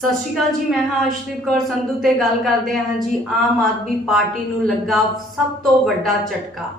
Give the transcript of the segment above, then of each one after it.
ਸਤਿ ਸ਼੍ਰੀ ਅਕਾਲ ਜੀ, ਮੈਂ ਹਾਂ ਅਸ਼ਦੀਪ ਕੌਰ ਸੰਧੂ ਤੇ ਗੱਲ ਕਰਦੇ ਹਾਂ ਜੀ, ਆਮ ਆਦਮੀ ਪਾਰਟੀ ਨੂੰ ਲੱਗਾ ਸਭ ਤੋਂ ਵੱਡਾ ਝਟਕਾ।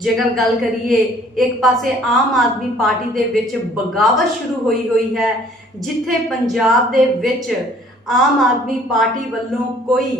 ਜੇਕਰ ਗੱਲ ਕਰੀਏ, ਇੱਕ ਪਾਸੇ ਆਮ ਆਦਮੀ ਪਾਰਟੀ ਦੇ ਵਿੱਚ ਬਗਾਵਤ ਸ਼ੁਰੂ ਹੋਈ ਹੋਈ ਹੈ, ਜਿੱਥੇ ਪੰਜਾਬ ਦੇ ਵਿੱਚ ਆਮ ਆਦਮੀ ਪਾਰਟੀ ਵੱਲੋਂ ਕੋਈ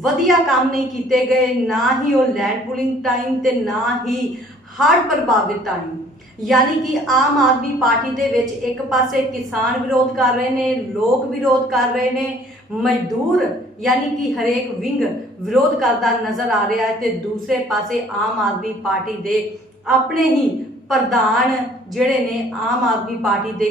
ਵਧੀਆ ਕੰਮ ਨਹੀਂ ਕੀਤੇ ਗਏ, ਨਾ ਹੀ ਉਹ ਲੈਂਡ ਪੁਲਿੰਗ ਟਾਈਮ ਤੇ ਨਾ ਹੀ ਹੜ੍ਹ ਪ੍ਰਭਾਵਿਤ ਟਾਈਮ ਯਾਨੀ ਕਿ ਆਮ ਆਦਮੀ ਪਾਰਟੀ ਦੇ ਵਿੱਚ ਇੱਕ ਪਾਸੇ ਕਿਸਾਨ ਵਿਰੋਧ ਕਰ ਰਹੇ ਨੇ, ਲੋਕ ਵਿਰੋਧ ਕਰ ਰਹੇ ਨੇ, ਮਜ਼ਦੂਰ ਯਾਨੀ ਕਿ ਹਰੇਕ ਵਿੰਗ ਵਿਰੋਧ ਕਰਦਾ ਨਜ਼ਰ ਆ ਰਿਹਾ ਹੈ ਤੇ ਦੂਸਰੇ ਪਾਸੇ ਆਮ ਆਦਮੀ ਪਾਰਟੀ ਦੇ ਆਪਣੇ ਹੀ ਪ੍ਰਧਾਨ ਜਿਹੜੇ ਨੇ ਆਮ ਆਦਮੀ ਪਾਰਟੀ ਦੇ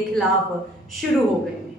ਖਿਲਾਫ ਸ਼ੁਰੂ ਹੋ ਗਏ ਨੇ।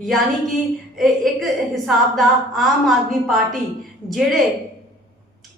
ਯਾਨੀ ਕਿ ਇੱਕ ਹਿਸਾਬ ਦਾ ਆਮ ਆਦਮੀ ਪਾਰਟੀ ਜਿਹੜੇ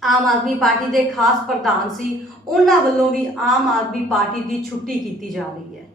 ਆਮ ਆਦਮੀ ਪਾਰਟੀ ਦੇ ਖਾਸ ਪ੍ਰਧਾਨ ਸੀ, ਉਹਨਾਂ ਵੱਲੋਂ ਵੀ ਆਮ ਆਦਮੀ ਪਾਰਟੀ ਦੀ ਛੁੱਟੀ ਕੀਤੀ ਜਾ ਰਹੀ ਹੈ।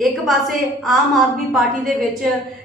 ਇੱਕ ਪਾਸੇ ਆਮ ਆਦਮੀ ਪਾਰਟੀ ਦੇ ਵਿੱਚ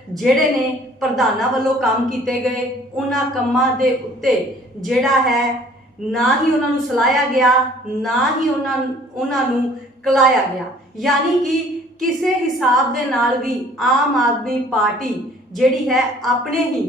ਜਿਹੜੇ ਨੇ ਪ੍ਰਧਾਨਾਂ ਵੱਲੋਂ ਕੰਮ ਕੀਤੇ ਗਏ, ਉਹਨਾਂ ਕੰਮਾਂ ਦੇ ਉੱਤੇ ਜਿਹੜਾ ਹੈ, ਨਾ ਹੀ ਉਹਨਾਂ ਨੂੰ ਸਲਾਹਿਆ ਗਿਆ, ਨਾ ਹੀ ਉਹਨਾਂ ਉਹਨਾਂ ਨੂੰ ਕਲਾਇਆ ਗਿਆ। ਯਾਨੀ ਕਿ ਕਿਸੇ ਹਿਸਾਬ ਦੇ ਨਾਲ ਵੀ ਆਮ ਆਦਮੀ ਪਾਰਟੀ ਜਿਹੜੀ ਹੈ, ਆਪਣੇ ਹੀ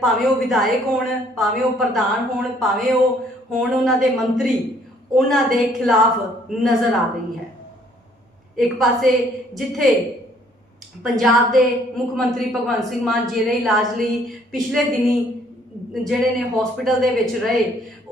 ਭਾਵੇਂ ਉਹ ਵਿਧਾਇਕ ਹੋਣ, ਭਾਵੇਂ ਉਹ ਪ੍ਰਧਾਨ ਹੋਣ, ਭਾਵੇਂ ਉਹ ਹੋਣ ਉਹਨਾਂ ਦੇ ਮੰਤਰੀ, ਉਹਨਾਂ ਦੇ ਖਿਲਾਫ ਨਜ਼ਰ ਆ ਰਹੀ ਹੈ। ਇੱਕ ਪਾਸੇ ਜਿੱਥੇ ਪੰਜਾਬ ਦੇ ਮੁੱਖ ਮੰਤਰੀ ਭਗਵੰਤ ਸਿੰਘ ਮਾਨ ਜੇਰੇ ਇਲਾਜ ਲਈ ਪਿਛਲੇ ਦਿਨੀ ਜਿਹੜੇ ਨੇ ਹਸਪੀਟਲ ਦੇ ਵਿੱਚ ਰਹੇ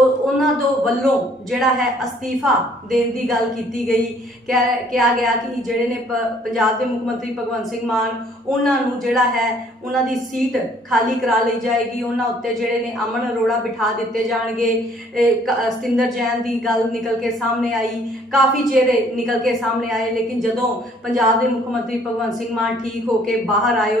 ਉਹਨਾਂ ਤੋਂ ਵੱਲੋਂ ਜਿਹੜਾ ਹੈ ਅਸਤੀਫਾ ਦੇਣ ਦੀ ਗੱਲ ਕੀਤੀ ਗਈ। ਕਿਹਾ ਕਿਹਾ ਗਿਆ ਕਿ ਜਿਹੜੇ ਨੇ ਪ- ਪੰਜਾਬ ਦੇ ਮੁੱਖ ਮੰਤਰੀ ਭਗਵੰਤ ਸਿੰਘ ਮਾਨ, ਉਹਨਾਂ ਨੂੰ ਜਿਹੜਾ ਹੈ ਉਹਨਾਂ ਦੀ ਸੀਟ ਖਾਲੀ ਕਰਾ ਲਈ ਜਾਏਗੀ। ਉਹਨਾਂ ਉੱਤੇ ਜਿਹੜੇ ਨੇ ਅਮਨ ਅਰੋੜਾ ਬਿਠਾ ਦਿੱਤੇ ਜਾਣਗੇ। ਇਹ ਕ- ਸਤਿੰਦਰ ਜੈਨ ਦੀ ਗੱਲ ਨਿਕਲ ਕੇ ਸਾਹਮਣੇ ਆਈ। ਕਾਫੀ ਚਿਹਰੇ ਨਿਕਲ ਕੇ ਸਾਹਮਣੇ ਆਏ, ਲੇਕਿਨ ਜਦੋਂ ਪੰਜਾਬ ਦੇ ਮੁੱਖ ਮੰਤਰੀ ਭਗਵੰਤ ਸਿੰਘ ਮਾਨ ਠੀਕ ਹੋ ਕੇ ਬਾਹਰ ਆਏ,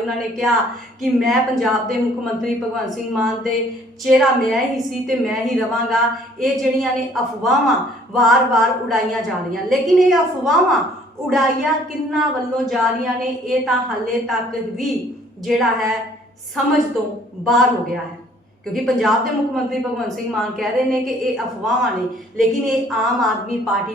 ਉਹਨਾਂ ਨੇ ਕਿਹਾ ਕਿ ਮੈਂ ਪੰਜਾਬ ਦੇ ਮੁੱਖ ਮੰਤਰੀ ਭਗਵੰਤ ਸਿੰਘ ਮਾਨ ਦੇ ਚਿਹਰਾ ਮੈਂ ਹੀ ਸੀ ਤੇ ਮੈਂ ਹੀ ਰਵਾਂ ਰਵਾਂਗਾ ਇਹ ਜਿਹੜੀਆਂ ਨੇ ਅਫਵਾਹਾਂ ਵਾਰ-ਵਾਰ ਉਡਾਈਆਂ ਜਾ ਰਹੀਆਂ। ਲੇਕਿਨ ਇਹ ਅਫਵਾਹਾਂ ਉਡਾਈਆਂ ਕਿੰਨਾ ਵੱਲੋਂ ਜਾ ਰਹੀਆਂ ਨੇ, ਇਹ ਤਾਂ ਹਾਲੇ ਤੱਕ ਵੀ ਜਿਹੜਾ ਹੈ ਸਮਝ ਤੋਂ ਬਾਹਰ ਹੋ ਗਿਆ ਹੈ। ਕਿਉਂਕਿ ਪੰਜਾਬ ਦੇ ਮੁੱਖ ਮੰਤਰੀ ਭਗਵੰਤ ਸਿੰਘ ਮਾਨ ਕਹਿ ਰਹੇ ਨੇ ਕਿ ਇਹ ਅਫਵਾਹਾਂ ਨੇ, ਲੇਕਿਨ ਇਹ ਆਮ ਆਦਮੀ ਪਾਰਟੀ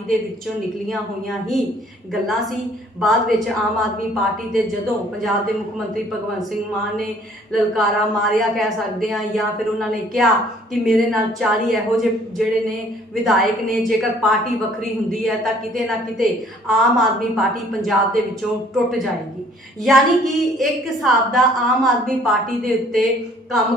ਦੇ ਵਿੱਚੋਂ ਨਿਕਲੀਆਂ ਹੋਈਆਂ ਹੀ ਗੱਲਾਂ ਸੀ। ਬਾਅਦ ਵਿੱਚ ਆਮ ਆਦਮੀ ਪਾਰਟੀ ਦੇ ਜਦੋਂ ਪੰਜਾਬ ਦੇ ਮੁੱਖ ਮੰਤਰੀ ਭਗਵੰਤ ਸਿੰਘ ਮਾਨ ਨੇ ਲਲਕਾਰਾ ਮਾਰਿਆ ਕਹਿ ਸਕਦੇ ਆ ਜਾਂ ਫਿਰ ਉਹਨਾਂ ਨੇ ਕਿਹਾ ਕਿ ਮੇਰੇ ਨਾਲ 40 ਇਹੋ ਜਿਹੇ ਜਿਹੜੇ ਨੇ ਵਿਧਾਇਕ ਨੇ, ਜੇਕਰ ਪਾਰਟੀ ਵੱਖਰੀ ਹੁੰਦੀ ਹੈ ਤਾਂ ਕਿਤੇ ਨਾ ਕਿਤੇ ਆਮ ਆਦਮੀ ਪਾਰਟੀ ਪੰਜਾਬ ਦੇ ਵਿੱਚੋਂ ਟੁੱਟ ਜਾਏਗੀ। ਯਾਨੀ ਕਿ ਇੱਕ ਹਿਸਾਬ ਦਾ ਆਮ ਆਦਮੀ ਪਾਰਟੀ ਦੇ ਉੱਤੇ ਕੰਮ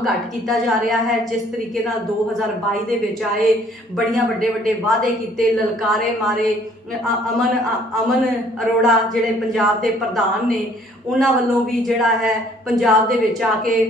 ਘੱਟ ਕੀਤਾ ਜਾ ਰਿਹਾ ਹੈ, ਜਿਸ ਤਰੀਕੇ ਨਾਲ 2022 ਦੇ ਵਿੱਚ ਆਏ, ਬੜੀਆਂ ਵੱਡੇ ਵੱਡੇ ਵਾਅਦੇ ਕੀਤੇ, ਲਲਕਾਰੇ ਮਾਰੇ ਅਮਨ ਅਮਨ ਅਰੋੜਾ ਜਿਹੜੇ ਪੰਜਾਬ ਦੇ ਪ੍ਰਧਾਨ ਨੇ, ਉਹਨਾਂ ਵੱਲੋਂ ਵੀ ਜਿਹੜਾ ਹੈ ਪੰਜਾਬ ਦੇ ਵਿੱਚ ਆ ਕੇ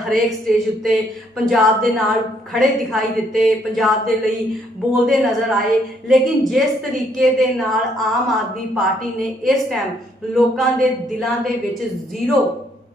ਹਰੇਕ ਸਟੇਜ ਉੱਤੇ ਪੰਜਾਬ ਦੇ ਨਾਲ ਖੜੇ ਦਿਖਾਈ ਦਿੱਤੇ, ਪੰਜਾਬ ਦੇ ਲਈ ਬੋਲਦੇ ਨਜ਼ਰ ਆਏ। ਲੇਕਿਨ ਜਿਸ ਤਰੀਕੇ ਦੇ ਨਾਲ ਆਮ ਆਦਮੀ ਪਾਰਟੀ ਨੇ ਇਸ ਟਾਈਮ ਲੋਕਾਂ ਦੇ ਦਿਲਾਂ ਦੇ ਵਿੱਚ ਜ਼ੀਰੋ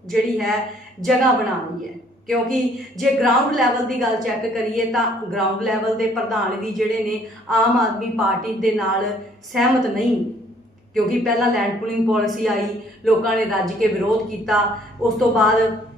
ਜਿਹੜੀ ਹੈ ਜਗ੍ਹਾ ਬਣਾ ਲਈ ਹੈ। ਕਿਉਂਕਿ ਜੇ ਗਰਾਊਂਡ ਲੈਵਲ ਦੀ ਗੱਲ ਚੈੱਕ ਕਰੀਏ ਤਾਂ ਗਰਾਊਂਡ ਲੈਵਲ ਦੇ ਪ੍ਰਧਾਨ ਵੀ ਜਿਹੜੇ ਨੇ ਆਮ ਆਦਮੀ ਪਾਰਟੀ ਦੇ ਨਾਲ ਸਹਿਮਤ ਨਹੀਂ। ਕਿਉਂਕਿ ਪਹਿਲਾਂ ਲੈਂਡ ਪੁਲਿੰਗ ਪਾਲਿਸੀ ਆਈ, ਲੋਕਾਂ ਨੇ ਰੱਜ ਕੇ ਵਿਰੋਧ ਕੀਤਾ, ਉਸ ਤੋਂ ਬਾਅਦ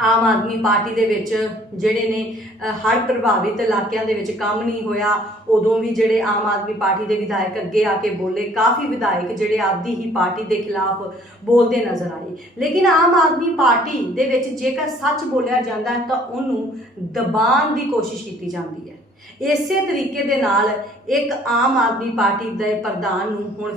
ਆਮ ਆਦਮੀ ਪਾਰਟੀ ਦੇ ਵਿੱਚ ਜਿਹੜੇ ਨੇ ਅ, ਹੜ੍ਹ ਪ੍ਰਭਾਵਿਤ ਇਲਾਕਿਆਂ ਦੇ ਵਿੱਚ ਕੰਮ ਨਹੀਂ ਹੋਇਆ ਉਦੋਂ ਵੀ ਜਿਹੜੇ ਆਮ ਆਦਮੀ ਪਾਰਟੀ ਦੇ ਵਿਧਾਇਕ ਅੱਗੇ ਆ ਕੇ ਬੋਲੇ ਕਾਫੀ ਵਿਧਾਇਕ ਜਿਹੜੇ ਆਪਦੀ ਹੀ ਪਾਰਟੀ ਦੇ ਖਿਲਾਫ ਬੋਲਦੇ ਨਜ਼ਰ ਆਏ। ਲੇਕਿਨ ਆਮ ਆਦਮੀ ਪਾਰਟੀ ਦੇ ਵਿੱਚ ਜੇਕਰ ਸੱਚ ਬੋਲਿਆ ਜਾਂਦਾ ਤਾਂ ਉਹਨੂੰ ਦਬਾਉਣ ਦੀ ਕੋਸ਼ਿਸ਼ ਕੀਤੀ ਜਾਂਦੀ ਹੈ। ਇਸੇ ਤਰੀਕੇ ਦੇ ਨਾਲ ਇੱਕ ਆਮ ਆਦਮੀ ਪਾਰਟੀ ਦੇ ਪ੍ਰਧਾਨ ਨੂੰ ਹੁਣ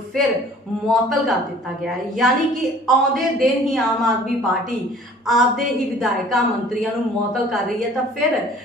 ਫਿਰ ਮੁਅੱਤਲ ਕਰ ਦਿੱਤਾ ਗਿਆ ਹੈ। ਯਾਨੀ ਕਿ ਆਉਂਦੇ ਦਿਨ ਹੀ ਆਮ ਆਦਮੀ ਪਾਰਟੀ ਆਪਦੇ ਹੀ ਵਿਧਾਇਕਾਂ, ਮੰਤਰੀਆਂ ਨੂੰ ਮੁਅੱਤਲ ਕਰ ਰਹੀ ਹੈ। ਤਾਂ ਫਿਰ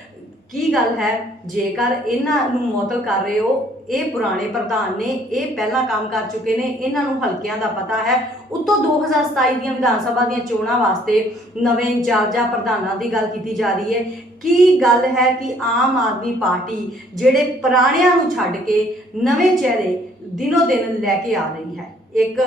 ਕੀ ਗੱਲ ਹੈ? ਜੇਕਰ ਇਹਨਾਂ ਨੂੰ ਮੁਅੱਤਲ ਕਰ ਰਹੇ ਹੋ ਇਹ ਪੁਰਾਣੇ ਪ੍ਰਧਾਨ ਨੇ, ਇਹ ਪਹਿਲਾਂ ਕੰਮ ਕਰ ਚੁੱਕੇ ਨੇ, ਇਹਨਾਂ ਨੂੰ ਹਲਕਿਆਂ ਦਾ ਪਤਾ ਹੈ। ਉੱਤੋਂ 2027 ਦੀਆਂ ਵਿਧਾਨ ਸਭਾ ਦੀਆਂ ਚੋਣਾਂ ਵਾਸਤੇ ਨਵੇਂ ਇੰਚਾਰਜਾਂ ਪ੍ਰਧਾਨਾਂ ਦੀ ਗੱਲ ਕੀਤੀ ਜਾ ਰਹੀ ਹੈ। ਕੀ ਗੱਲ ਹੈ ਕਿ ਆਮ ਆਦਮੀ ਪਾਰਟੀ ਜਿਹੜੇ ਪੁਰਾਣਿਆਂ ਨੂੰ ਛੱਡ ਕੇ ਨਵੇਂ ਚਿਹਰੇ ਦਿਨੋ ਦਿਨ ਲੈ ਕੇ ਆ ਰਹੀ ਹੈ। ਇੱਕ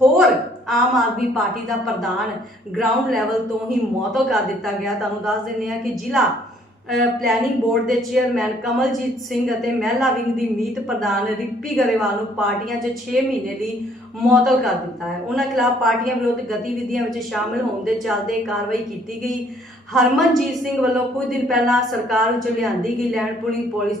ਹੋਰ ਆਮ ਆਦਮੀ ਪਾਰਟੀ ਦਾ ਪ੍ਰਧਾਨ ਗਰਾਊਂਡ ਲੈਵਲ ਤੋਂ ਹੀ ਮੁਅੱਤਲ ਕਰ ਦਿੱਤਾ ਗਿਆ। ਤੁਹਾਨੂੰ ਦੱਸ ਦਿੰਦੇ ਆ ਕਿ ਜ਼ਿਲ੍ਹਾ ਪਲੈਨਿੰਗ ਬੋਰਡ ਦੇ ਚੇਅਰਮੈਨ ਕਮਲਜੀਤ ਸਿੰਘ ਅਤੇ ਮਹਿਲਾ ਵਿੰਗ ਦੀ ਮੀਤ ਪ੍ਰਧਾਨ ਰਿੱਪੀ ਗਰੇਵਾਲ ਨੂੰ ਪਾਰਟੀਆਂ 'ਚ 6 ਮਹੀਨੇ ਲਈ ਮੁਅੱਤਲ ਕਰ ਦਿੱਤਾ ਹੈ। ਉਹਨਾਂ ਖਿਲਾਫ ਪਾਰਟੀਆਂ ਵਿਰੁੱਧ ਗਤੀਵਿਧੀਆਂ ਵਿੱਚ ਸ਼ਾਮਲ ਹੋਣ ਦੇ ਚੱਲਦੇ ਕਾਰਵਾਈ ਕੀਤੀ ਗਈ। ਹਰਮਨਜੀਤ ਸਿੰਘ ਵੱਲੋਂ ਕੁਝ ਦਿਨ ਪਹਿਲਾਂ ਸਰਕਾਰ ਵਿੱਚ ਲਿਆਂਦੀ ਗਈ ਲੈਂਡ ਪੁਲਿੰਗ ਪਾਲਿਸੀ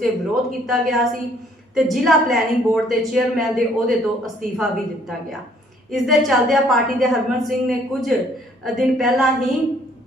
ਤੇ ਵਿਰੋਧ ਕੀਤਾ ਗਿਆ ਸੀ ਤੇ ਜ਼ਿਲ੍ਹਾ ਪਲੈਨਿੰਗ ਬੋਰਡ ਦੇ ਚੇਅਰਮੈਨ ਦੇ ਅਹੁਦੇ ਤੋਂ ਅਸਤੀਫਾ ਵੀ ਦਿੱਤਾ ਗਿਆ। ਇਸ ਦੇ ਚੱਲਦਿਆਂ ਪਾਰਟੀ ਦੇ ਹਰਮਨ ਸਿੰਘ ਨੇ ਕੁਝ ਦਿਨ ਪਹਿਲਾਂ ਹੀ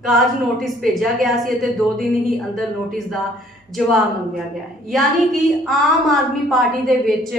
ਕਾਜ ਨੋਟਿਸ ਭੇਜਿਆ ਗਿਆ ਸੀ ਅਤੇ 2 ਦਿਨ ਹੀ ਅੰਦਰ ਨੋਟਿਸ ਦਾ ਜਵਾਬ ਮੰਗਿਆ ਗਿਆ ਹੈ। ਯਾਨੀ ਕਿ ਆਮ ਆਦਮੀ ਪਾਰਟੀ ਦੇ ਵਿੱਚ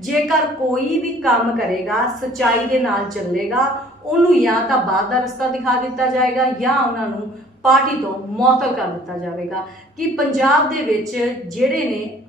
ਜੇਕਰ ਕੋਈ ਵੀ ਕੰਮ ਕਰੇਗਾ, ਸਚਾਈ ਦੇ ਨਾਲ ਚੱਲੇਗਾ, ਉਹਨੂੰ ਜਾਂ ਤਾਂ ਬਾਅਦ ਦਾ ਰਸਤਾ ਦਿਖਾ ਦਿੱਤਾ ਜਾਏਗਾ ਜਾਂ ਉਹਨਾਂ ਨੂੰ ਪਾਰਟੀ ਤੋਂ ਮੁਅੱਤਲ ਕਰ ਦਿੱਤਾ ਜਾਵੇਗਾ। ਕਿ ਪੰਜਾਬ ਦੇ ਵਿੱਚ ਜਿਹੜੇ ਨੇ,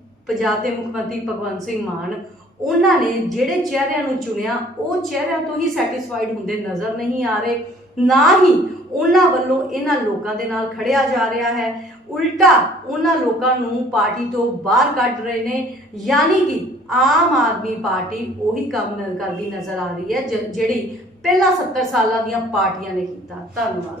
ਪੰਜਾਬ ਦੇ ਮੁੱਖ ਮੰਤਰੀ ਭਗਵੰਤ ਸਿੰਘ ਮਾਨ, ਉਹਨਾਂ ਨੇ ਜਿਹੜੇ ਚਿਹਰਿਆਂ ਨੂੰ ਚੁਣਿਆ, ਉਹ ਚਿਹਰਿਆਂ ਤੋਂ ਹੀ ਸੈਟੀਸਫਾਈਡ ਹੁੰਦੇ ਨਜ਼ਰ ਨਹੀਂ ਆ ਰਹੇ। ਨਾ ਹੀ ਉਹਨਾਂ ਵੱਲੋਂ ਇਹਨਾਂ ਲੋਕਾਂ ਦੇ ਨਾਲ ਖੜਿਆ ਜਾ ਰਿਹਾ ਹੈ। ਉਲਟਾ ਉਹਨਾਂ ਲੋਕਾਂ ਨੂੰ ਪਾਰਟੀ ਤੋਂ ਬਾਹਰ ਕੱਢ ਰਹੇ ਨੇ। ਯਾਨੀ ਕਿ ਆਮ ਆਦਮੀ ਪਾਰਟੀ ਉਹੀ ਕੰਮ ਕਰਦੀ ਨਜ਼ਰ ਆ ਰਹੀ ਹੈ, ਜ- ਜਿਹੜੀ ਪਹਿਲਾਂ 70 ਸਾਲਾਂ ਦੀਆਂ ਪਾਰਟੀਆਂ ਨੇ ਕੀਤਾ। ਧੰਨਵਾਦ।